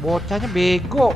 Bocahnya bego.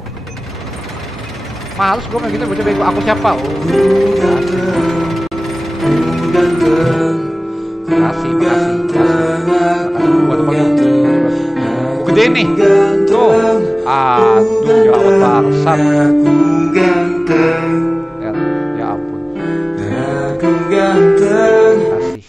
Males gue main gitu bocah bego. Aku siapa? Oh. Makasih, makasih, makasih. Buat. Oh, gede nih. Tuh. Aduh, jawab bangsat. Ya, ya ampun. Makasih.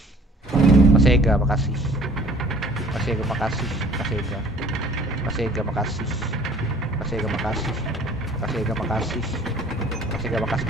Mas Ega, makasih. Mas Ega, makasih. Mas. Mas Ega, makasih. Mas Ega, makasih. Mas Ega, makasih. Mas Ega, makasih.